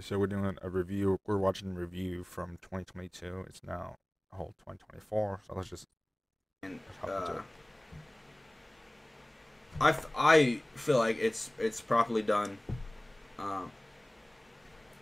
So we're doing a review. We're watching a review from 2022. It's now a whole 2024. So let's just and let's hop into uh. I, f- I feel like it's it's properly done. Um,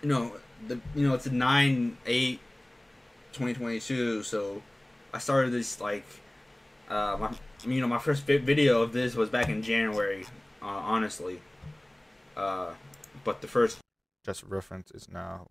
you know the you know it's a 9 8 2022 so I started this like uh my you know my first vi- video of this was back in January uh, honestly uh but the first Just reference, is now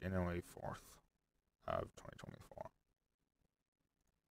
January 4th of 2024.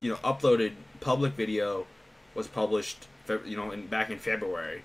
you know uploaded public video was published you know in back in February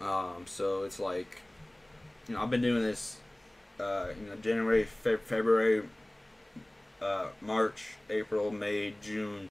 um so it's like you know I've been doing this uh you know January Fe- February uh March April May June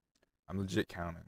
I'm legit counting.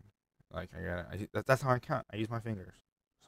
Like I got I, that, that's how I count. I use my fingers.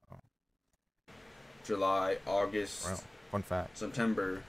So, July August fun fact. September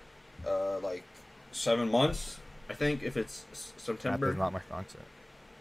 uh like 7 months I think if it's S- September is not my strong suit.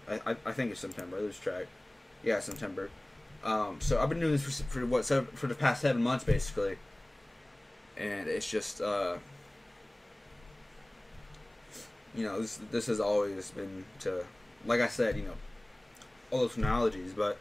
I, I, I think it's September. I lose track. Yeah, September. Um, so I've been doing this for, for what seven, for the past seven months basically, and it's just uh, you know this this has always been to like I said you know all those analogies, but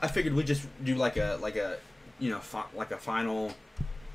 I figured we just do like a like a you know fi- like a final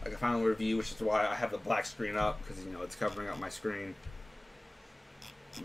like a final review, which is why I have the black screen up because you know it's covering up my screen.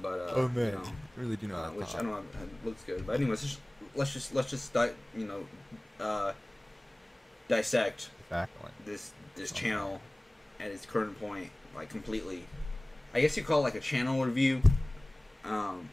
But uh, oh you man, know, really do not. uh, which I don't know it looks good. But anyways, just, let's just let's just di- you know uh, dissect this this Okay. channel at its current point like completely. I guess you call it like a channel review. Um,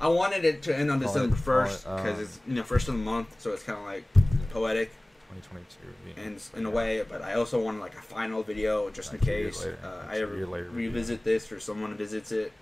I wanted it to end on December first it, because um, it's you know first of the month, so it's kind of like poetic 2022. review. in in a way. But I also want like a final video just in Like year case uh, I ever year later review. revisit this or someone visits it.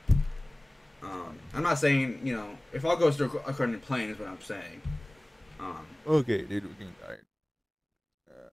Um, I'm not saying you know if all goes through according to plan is what I'm saying. Um, Okay, dude, we can die. Uh,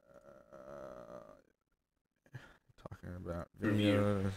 talking about Review.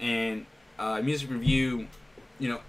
and uh, music review, you know,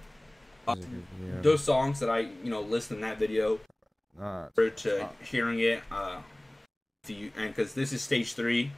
uh, those songs that I you know list in that video Nah, to hearing it. Uh, you and because this is stage three,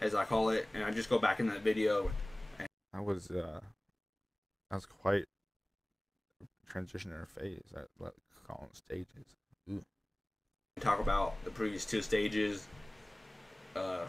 as I call it, and I just go back in that video. And- I was uh, I was quite transitioner phase. I like calling stages. and talk about the previous two stages, uh,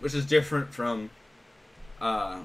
which is different from. Uh,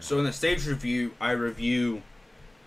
so in the stage review, I review,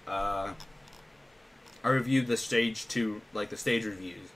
uh, I review the stage two, like the stage reviews.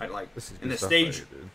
I like this is in the stage- here,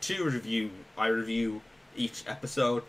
two review. I review each episode,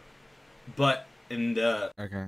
but in the Okay.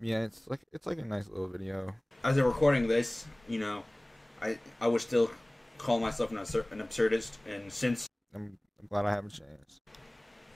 Yeah, it's like it's like a nice little video. as I'm recording this, you know, I I would still call myself an, absur- an absurdist, and since I'm, I'm glad I have a chance.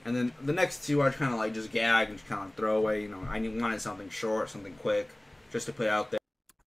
and then the next two are kind of like just gag and just kind of throw away. You know, I wanted something short, something quick, just to put out there.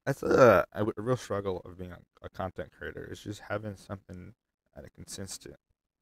That's a, a, real struggle of being a, a content creator. Is just having something at a consistent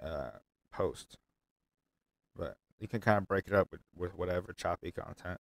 uh, post, but you can kind of break it up with, with whatever choppy content.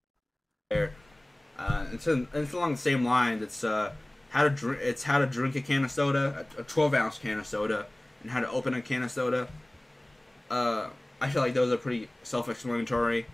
Uh, it's, in, it's along the same lines. It's uh, how to drink. It's how to drink a can of soda, a, 12 ounce can of soda, and how to open a can of soda. Uh, I feel like those are pretty self-explanatory.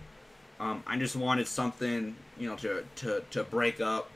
Um, I just wanted something, you know, to to, to break up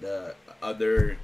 the other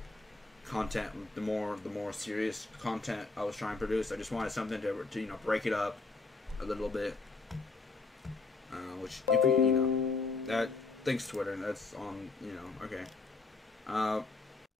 content, the more the more serious content I was trying to produce. I just wanted something to, to you know break it up a little bit. Uh, which if you you know that thanks Twitter. That's on you know okay. Uh,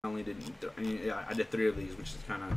I only did I mean, yeah I did three of these, which is kind of.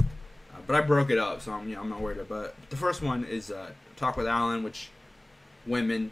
Uh, but I broke it up, so I'm you know, I'm not worried. about But the first one is uh, talk with Alan, which women.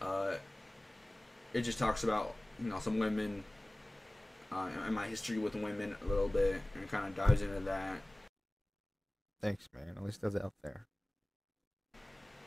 Uh, it just talks about you know some women. Uh, and my history with women a little bit, and kind of dives into that. Thanks, man. At least that's out there.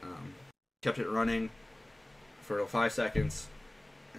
Um, kept it running for five seconds,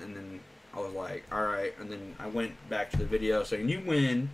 and then I was like, "All right." And then I went back to the video saying, "You win."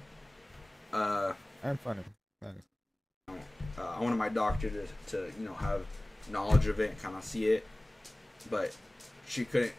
Uh, I'm funny. Thanks. uh, I wanted my doctor to, to you know have knowledge of it and kind of see it, but she couldn't,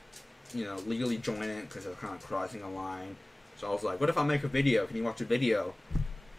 you know, legally join it because it was kind of crossing a line. So I was like, "What if I make a video? Can you watch a video?"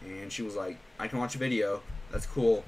And she was like, "I can watch a video. That's cool."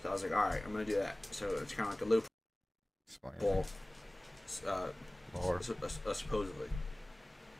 So I was like, "All right, I'm gonna do that." So it's kind of like a loop. Well, uh, su- uh, supposedly,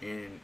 and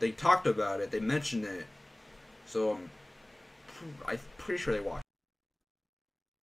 they talked about it. They mentioned it, so I'm, I'm pretty sure they watched.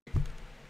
it.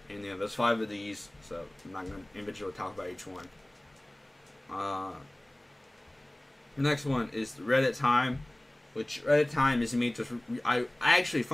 And yeah, there's five of these, so I'm not gonna individually talk about each one. Uh, next one is Reddit time, which Reddit time is me just I I actually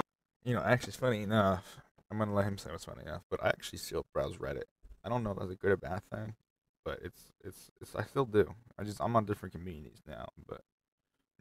You know, actually, it's funny enough. I'm gonna let him say what's funny enough, but I actually still browse Reddit. I don't know if that's a good or bad thing, but it's it's it's I still do. I just I'm on different communities now, but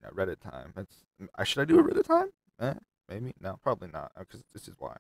yeah, Reddit time. That's I should I do a Reddit time? Eh, maybe no, probably not, because this is why.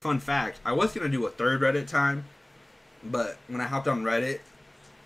fun fact i was going to do a third reddit time but when i hopped on reddit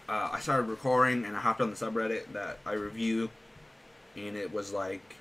uh, i started recording and i hopped on the subreddit that i review and it was like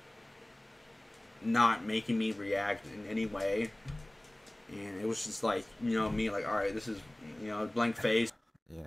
not making me react in any way and it was just like you know me like all right this is you know blank face Yeah.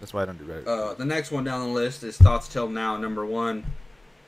That's why I don't do Reddit. uh, the next one down the list is thoughts till now number one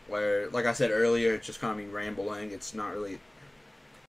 where like i said earlier it's just kind of me rambling it's not really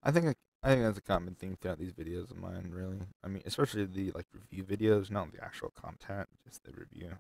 I think I, think that's a common theme throughout these videos of mine. Really, I mean, especially the like review videos, not the actual content, just the review.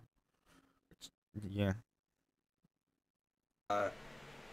Yeah, uh,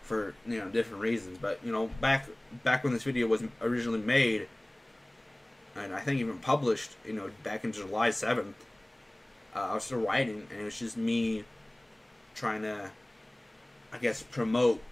for you know different reasons. But you know, back back when this video was originally made, and I think even published, you know, back in July seventh, uh, I was still writing, and it was just me trying to, I guess, promote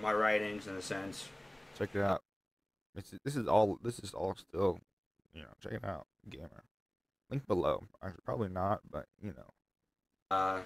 my writings in a sense. check it out. This is all. This is all still. You know, check it out, gamer. Link below. I probably not, but you know. Uh,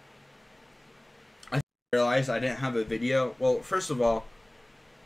I realized I didn't have a video. Well, first of all,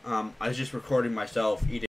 um, I was just recording myself eating.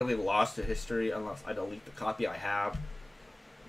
I Really lost to history unless I delete the copy I have,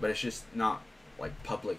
but it's just not like public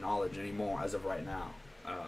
knowledge anymore as of right now. Uh,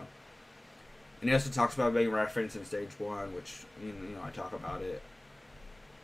and he also talks about being referenced in stage one, which you know I talk about it.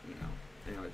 You know, anyways.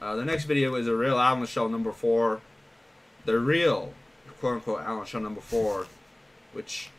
Uh, the next video is a real Allen Show number four. The real quote unquote Allen Show number four, which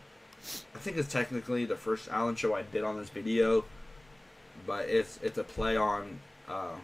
I think is technically the first Allen Show I did on this video, but it's it's a play on uh,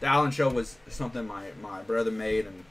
the Allen Show was something my my brother made and.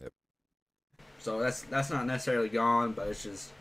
Yep. So that's that's not necessarily gone, but it's just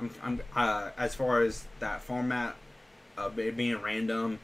I'm I'm uh, as far as that format of it being random,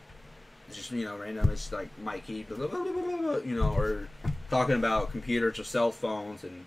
just you know random. It's like Mikey, blah, blah, blah, you know, or talking about computers or cell phones and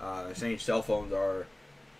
uh, saying cell phones are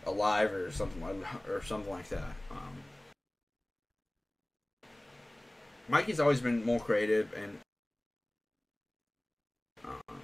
alive or something like or something like that. Um, Mikey's always been more creative and um,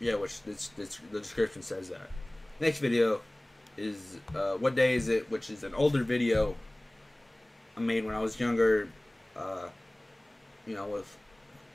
yeah, which this, this the description says that. Next video is uh, what day is it? Which is an older video I made when I was younger. Uh, you know, with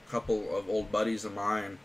a couple of old buddies of mine,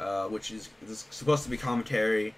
uh, which is, is supposed to be commentary.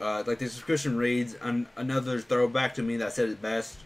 Uh, like the description reads, an, another throwback to me that said it best,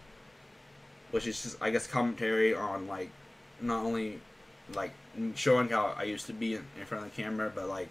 which is just, I guess, commentary on like not only like showing how I used to be in, in front of the camera, but like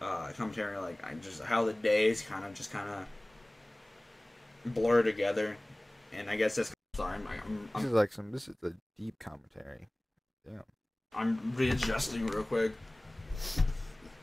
uh, commentary like I just how the days kind of just kind of blur together, and I guess that's sorry, I'm, I'm, This I'm is like some. This is the deep commentary. Damn. I'm readjusting real quick.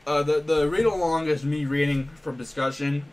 Uh, the the read along is me reading from discussion,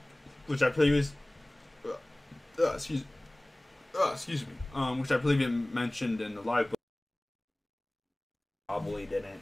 which I previous, uh, uh, excuse, uh, excuse me, um, which I believe you mentioned in the live. book. Probably didn't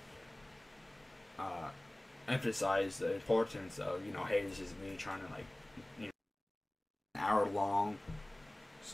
uh, emphasize the importance of you know, hey, this is me trying to like, you know, an hour long.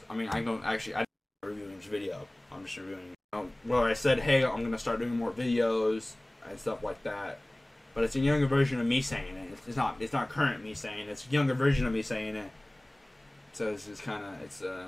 I mean, I don't actually I don't reviewing this video. I'm just reviewing um, where I said, "Hey, I'm gonna start doing more videos and stuff like that." But it's a younger version of me saying it. It's, it's not. It's not current me saying it. It's a younger version of me saying it. So it's just kind of. It's uh.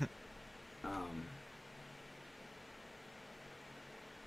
Um.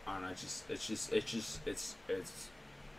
I don't know. It's just. It's just. It's just. It's. It's.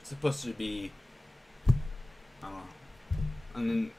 It's supposed to be. I don't know. And then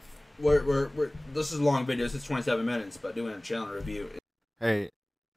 we're we're, we're this is a long video. This is 27 minutes, but doing a channel review Hey,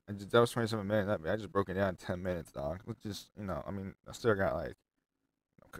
I just, that was 27 minutes. That, I just broke it down in 10 minutes, dog. Let's just, you know, I mean, I still got like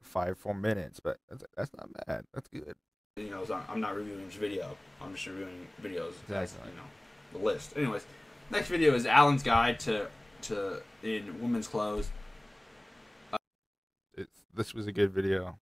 five, four minutes, but that's, that's not bad. That's good. you know, not, I'm not reviewing each video. I'm just reviewing videos. That's, Exactly. you know, the list. Anyways, Next video is Alan's guide to to in women's clothes. It's this was a good video.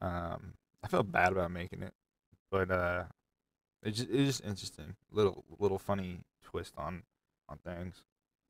Um, I felt bad about making it, but uh, it just it's just interesting. Little little funny twist on on things.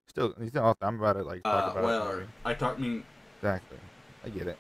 Still, you know, I'm about to like talk Uh, about well, it. I talk. I mean, Exactly. I get it.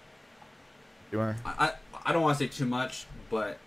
Do I? I I, don't want to say too much, but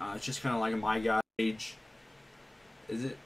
uh, it's just kind of like my guide age. Is it?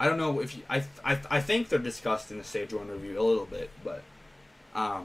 I don't know if you, I, I I think they're discussed in the stage one review a little bit, but um,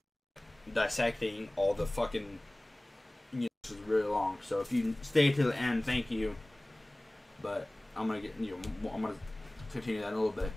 dissecting all the fucking you know, this is really long. So if you stay to the end, thank you. But I'm gonna get you know I'm gonna continue that in a little bit.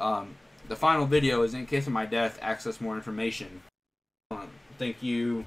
Um, the final video is in case of my death. Access more information. Um, thank you,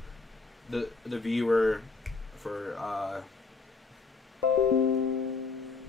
the the viewer, for uh,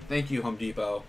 thank you Home Depot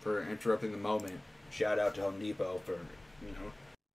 for interrupting the moment. Shout out to Home Depot for you know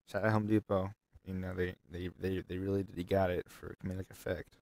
Shout out Home Depot. You know they they they, they really they got it for comedic effect.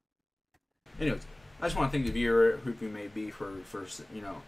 anyways, I just want to thank the viewer, who you may be, for for you know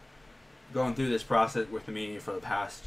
going through this process with me for the past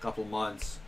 couple months.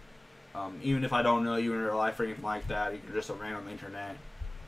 Um, even if I don't know you in real life or anything like that, you're just a random internet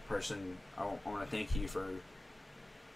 person. I, want to thank you for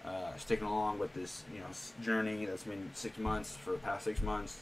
uh, sticking along with this you know journey that's been six months for the past six months,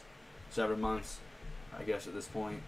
seven months, I guess at this point.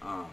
Um,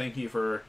thank you for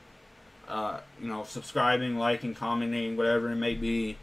uh, you know subscribing liking commenting whatever it may be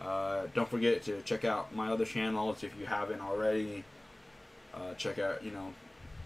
uh, don't forget to check out my other channels if you haven't already uh, check out you know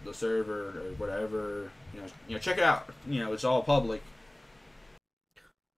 the server or whatever you know you know check it out you know it's all public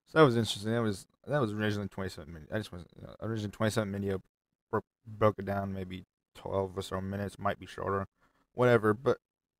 So that was interesting. That was that was originally 27 minutes. I just was you know, originally 27 video bro- broke it down maybe 12 or so minutes, might be shorter, whatever. But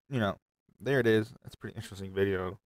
you know, there it is. A pretty interesting video.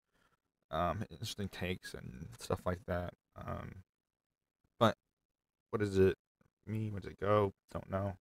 Um, interesting takes and stuff like that. Um, but what does it mean? Where does it go? Don't know.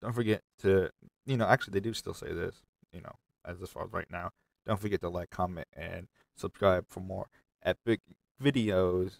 Don't forget to you know. Actually, they do still say this. You know, as as far as right now. Don't forget to like, comment, and subscribe for more epic videos